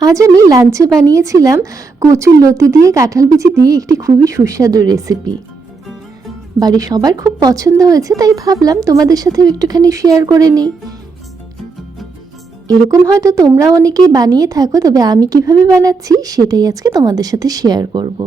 আজ আমি লাঞ্চে বানিয়েছিলাম কচুর লতি দিয়ে কাঁঠাল বিচি দিয়ে একটি খুবই সুস্বাদু রেসিপি বাড়ি সবার খুব পছন্দ হয়েছে, তাই ভাবলাম তোমাদের সাথেও একটুখানি শেয়ার করে নিই। এরকম হয়তো তোমরা অনেকেই বানিয়ে থাকো, তবে আমি কীভাবে বানাচ্ছি সেটাই আজকে তোমাদের সাথে শেয়ার করব।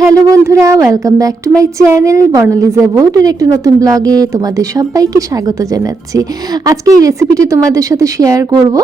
হ্যালো বন্ধুরা welcome back to my channel বর্ণালিজা বোর্ডের একটি নতুন ব্লগে তোমাদের সবাইকে স্বাগত জানাচ্ছি। আজকে এই রেসিপিটি তোমাদের সাথে শেয়ার করব।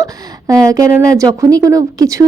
কেননা যখনই কোনো কিছু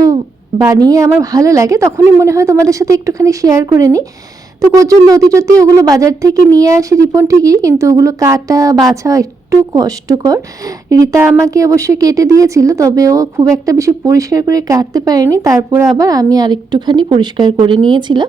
বানিয়ে আমার ভালো লাগে, তখনই মনে হয় তোমাদের সাথে একটুখানি শেয়ার করে নিই। তো কচুর লতি টতি ওগুলো বাজার থেকে নিয়ে আসি রিপন ঠিকই, কিন্তু ওগুলো কাটা, বাছা একটু কষ্টকর। রীতা আমাকে অবশ্যই কেটে দিয়েছিল, তবে ও খুব একটা বেশি পরিষ্কার করে কাটতে পারেনি। তারপর আবার আমি আর একটুখানি পরিষ্কার করে নিয়েছিলাম।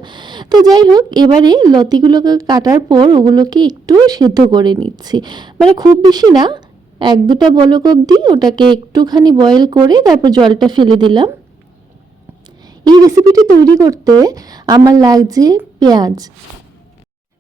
তো যাই হোক, এবারে লতিগুলোকে কাটার পর ওগুলোকে একটু সেদ্ধ করে নিচ্ছি। মানে খুব বেশি না, এক দুটা বলক অবধি ওটাকে একটুখানি বয়েল করে তারপর জলটা ফেলে দিলাম। এই রেসিপিটি তৈরি করতে আমার লাগছে পেঁয়াজ।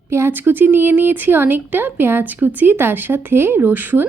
পেঁয়াজ কুচি নিয়ে নিয়েছি অনেকটা। পেঁয়াজ কুচি তার সাথে রসুন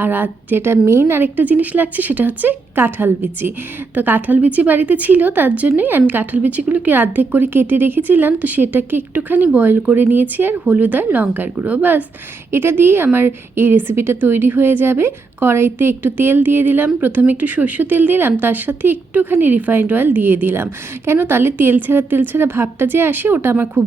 আর যেটা মেইন আরেকটা জিনিস লাগছে সেটা হচ্ছে কাঁঠাল বিচি। তো কাঁঠাল বিচি বাড়িতে ছিল, তার জন্যই আমি কাঁঠাল বিচিগুলোকে অর্ধেক করে কেটে রেখেছিলাম। তো সেটাকে একটুখানি বয়েল করে নিয়েছি আর হলুদ আর লঙ্কার গুঁড়ো, বাস। এটা দিয়ে আমার এই রেসিপিটা তৈরি হয়ে যাবে। কড়াইতে একটু তেল দিয়ে দিলাম, প্রথমে একটু সর্ষ তেল দিলাম, তার সাথে একটুখানি রিফাইন্ড অয়েল দিয়ে দিলাম। কেন? তাহলে তেল ছাড়া তেল ছাড়া ভাবটা যে আসে, ওটা আমার খুব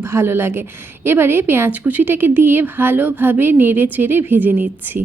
ভালো লাগে। এবারে পেঁয়াজ কুচিটাকে দিয়ে ভালোভাবে নেড়ে চেড়ে ভেজে নিচ্ছি।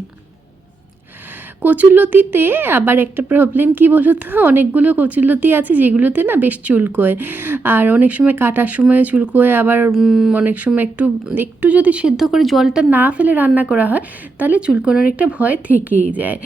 কচুরলতিতে আবার একটা প্রবলেম কি বলো তো অনেকগুলো কচুরলতি আছে যেগুলোতে না বেশ চুলকোয়। আর অনেক সময় কাটার সময় চুলকোয়, আবার অনেক সময় একটু একটু যদি সেদ্ধ করে জলটা না ফেলে রান্না করা হয়, তাহলে চুলকোনোর একটা ভয় থেকেই যায়।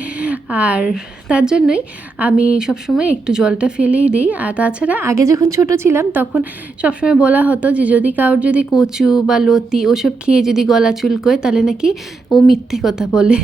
আর তার জন্যই আমি সবসময় একটু জলটা ফেলেই দিই। আর তাছাড়া আগে যখন ছোট ছিলাম, তখন সবসময় বলা হতো যে, যদি কারোর যদি কচু বা লতি ওসব খেয়ে যদি গলা চুলকোয়, তাহলে নাকি ও মিথ্যে কথা বলে।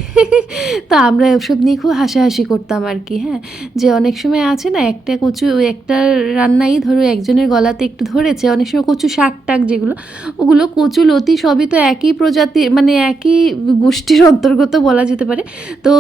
তো আমরা ওসব নিয়ে খুব হাসাহাসি করতাম আর কি হ্যাঁ? যে অনেক সময় আছে না, একটা কচু একটা রান্নাই ধরো একজনের গলাতে একটু ধরেছে, অনেক সময় কচু শাক টাক যেগুলো, ওগুলো কচু, লতি সবই তো একই প্রজাতি মানে একই গোষ্ঠীর অন্তর্গত বলা যেতে পারে। তো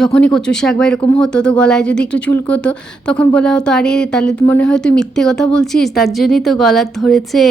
যখনই কচু শাক বা এরকম হতো, তো গলায় যদি একটু চুলকোতো, তখন বলা হতো, আরে, তাহলে মনে হয় তুই মিথ্যে কথা বলছিস, তার জন্যই তো গলা ধরেছে,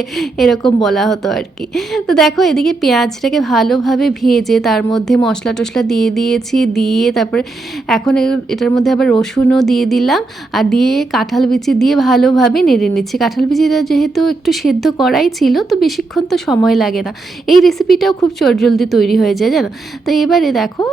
এরকম বলা হতো আর কি। তো দেখো, এদিকে পেঁয়াজটাকে ভালোভাবে ভেজে তার মধ্যে মশলা টশলা দিয়ে দিয়েছি, দিয়ে তারপরে এখন এটার মধ্যে আবার রসুনও দিয়ে দিলাম, আর দিয়ে কাঁঠাল বিচি দিয়ে ভালোভাবে নেড়ে নিচ্ছি। কাঁঠাল বিচিটা যেহেতু একটু সেদ্ধ করাই ছিল, তো বেশিক্ষণ তো সময় লাগে না। এই রেসিপিটাও খুব চটজলদি তৈরি হয়ে যায়, জানো? তো এবারে দেখো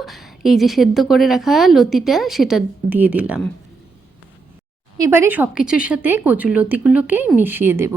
এই যে সেদ্ধ করে রাখা লতিটা, সেটা দিয়ে দিলাম। এবারে সব কিছুর সাথে কচুর লতিগুলোকে মিশিয়ে দেব।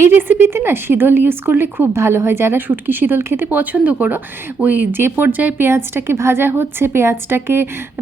এই রেসিপিতে না শীতল ইউজ করলে খুব ভালো হয়। যারা শুটকি শীতল খেতে পছন্দ করো, ওই যে পর্যায়ে পেঁয়াজটাকে ভাজা হচ্ছে, পেঁয়াজটাকে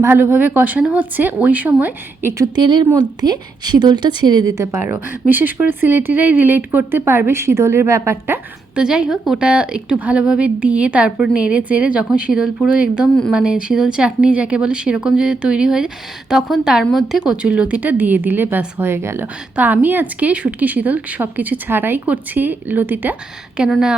ভালোভাবে কষানো হচ্ছে, ওই সময় একটু তেলের মধ্যে শীতলটা ছেড়ে দিতে পারো। বিশেষ করে সিলেটিরাই রিলেট করতে পারবে শীতলের ব্যাপারটা। তো যাই হোক, ওটা একটু ভালোভাবে দিয়ে তারপর নেড়ে চেড়ে যখন শীতল পুরো একদম মানে শীতল চাটনি যাকে বলে সেরকম যদি তৈরি হয়ে যায়, তখন তার মধ্যে কচুর লতিটা দিয়ে দিলে ব্যাস হয়ে গেল। তো আমি আজকে শুটকি শীতল সব কিছু ছাড়াই করছি লতিটা, কেননা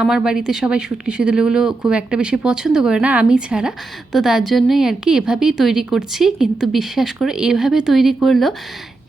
আমার বাড়িতে সবাই শুটকি শীতলগুলো খুব একটা বেশি পছন্দ করে না, আমি ছাড়া। তো তার জন্যই আর কি এভাবেই তৈরি করছি, কিন্তু বিশ্বাস করে এভাবে তৈরি করলেও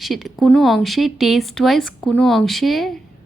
সেটা কোনো অংশেই টেস্ট ওয়াইজ কোনো অংশে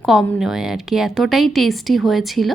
কম নয় আর কি, এতটাই টেস্টি হয়েছিল।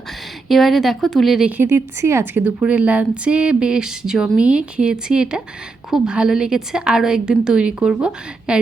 এবারে দেখো তুলে রেখে দিচ্ছি, আজকে দুপুরের লাঞ্চে বেশ জমিয়ে খেয়েছি এটা, খুব ভালো লেগেছে। আরও একদিন তৈরি করব।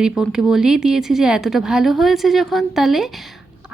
রিপনকে বলেই দিয়েছি যে, এতটা ভালো হয়েছে যখন, তাহলে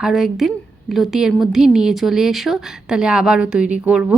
আরও একদিন লতি এর মধ্যেই নিয়ে চলে এসো, তাহলে আবারও তৈরি করব।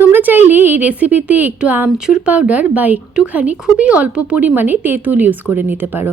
তোমরা চাইলে এই রেসিপিতে একটু আমচুর পাউডার বা একটুখানি খুবই অল্প পরিমাণে তেঁতুল ইউজ করে নিতে পারো।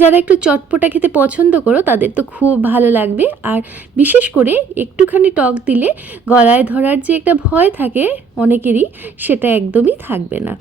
যারা একটু চটপটা খেতে পছন্দ করো, তাদের তো খুব ভালো লাগবে। আর বিশেষ করে একটুখানি টক দিলে গলায় ধরার যে একটা ভয় থাকে অনেকেরই, সেটা একদমই থাকবে না।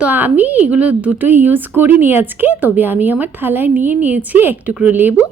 তো আমি এগুলো দুটোই ইউজ করিনি আজকে, তবে আমি আমার থালায় নিয়ে নিয়েছি এক টুকরো লেবু।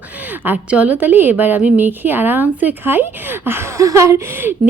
আর চলো তাহলে এবার আমি মেখে আরামসে খাই। আর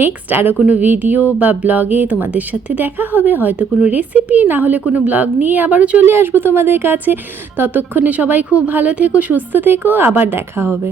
নেক্সট আরও কোনো ভিডিও বা ব্লগে তোমাদের সাথে দেখা হবে। হয়তো কোনো রেসিপি না হলে কোনো ব্লগ নিয়ে আবারও চলে আসব তোমাদের কাছে। ততক্ষণে সবাই খুব ভালো থেকো, সুস্থ থেকো, আবার দেখা হবে।